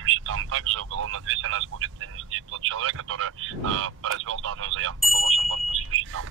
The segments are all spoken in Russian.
банковским счетам. Также уголовная ответственность будет нести тот человек, который э, произвел данную заявку по вашим банковским счетам.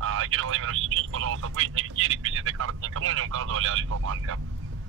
А, Игорь Владимирович, скажите, пожалуйста, вы никакие реквизиты карт никому не указывали Альфа-банка?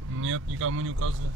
Нет, никому не указывал.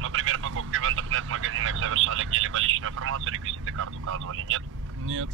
Например, покупки в интернет-магазинах совершали где-либо личную информацию, реквизиты карт указывали, нет? Нет.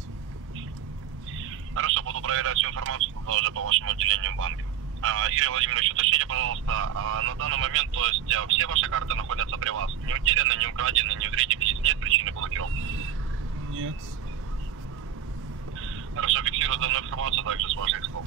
Хорошо, буду проверять всю информацию уже по вашему отделению банка. А, Игорь Владимирович, уточните, пожалуйста, а, на данный момент, то есть а, все ваши карты находятся при вас? Не утеряны, не украдены, не вредик, нет причины блокировки? Нет. Хорошо, фиксирую данную информацию также с ваших слов.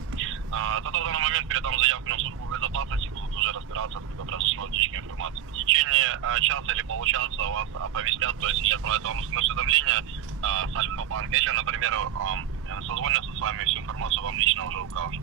А, тогда в данный момент передам заявку на службу безопасности, будут уже разбираться, откуда произошла утечка информации. В течение а, часа или получаса вас оповестят, то есть или отправят вам уведомление а, с Альфа-банка, или, например, а, созвонятся с вами, всю информацию вам лично уже укажут.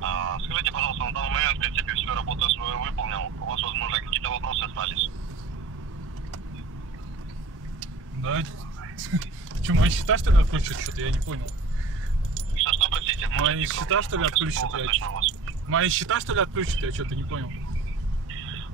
А, скажите, пожалуйста, на данный момент, в принципе, всю работу свою выполнил. У вас, возможно, какие-то вопросы остались? Да. Че, мои счета что ли отключат? Что-то я не понял. Что, что, простите? Мои счета, что ли, отключат? Я-. Мои счета что ли отключат? Я что-то не понял.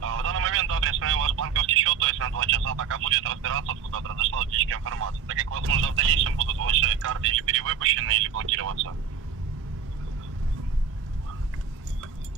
А, В данный момент, да, приостановил ваш банковский счет, то есть на два часа, пока будет разбираться, откуда произошла утечка информации. Так как, возможно, в дальнейшем будут ваши карты или перевыпущены, или блокироваться.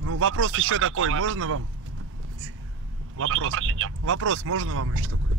Ну, вопрос еще такой, можно вам? Что, Вопрос. что? Вопрос, можно вам еще такой?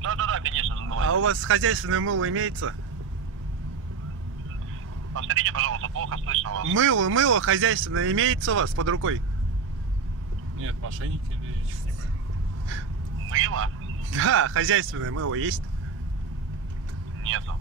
Да-да-да, конечно, задавайте. А у вас хозяйственное мыло имеется? Повторите, пожалуйста, плохо слышно вас. Мыло, мыло хозяйственное имеется у вас под рукой? Нет, мошенники или что-нибудь. Мыло? Да, хозяйственное мыло есть? Нету.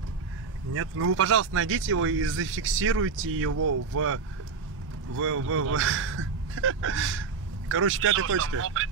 Нет? Ну, вы, пожалуйста, найдите его и зафиксируйте его в... в... в... в- Короче, пятая Что ж там, точка. Ну.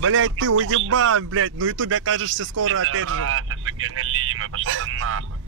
Блять, ты уебан, блять, ну и ютубе окажешься скоро опять же. Пошел ты нахуй.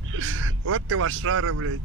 Вот ты лошара, блядь.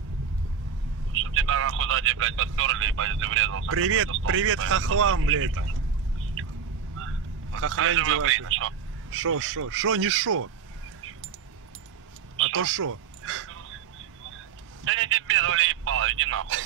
Чтоб тебя нахуй сзади, блядь, подперли блядь, ты врезался. Привет, привет хохлам, блядь. Хохлянь дела. что? Шо, шо, шо, не шо. А то шо. Да не тебе, доля ебала, иди нахуй.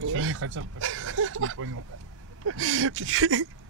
Чего они хотят? Не понял.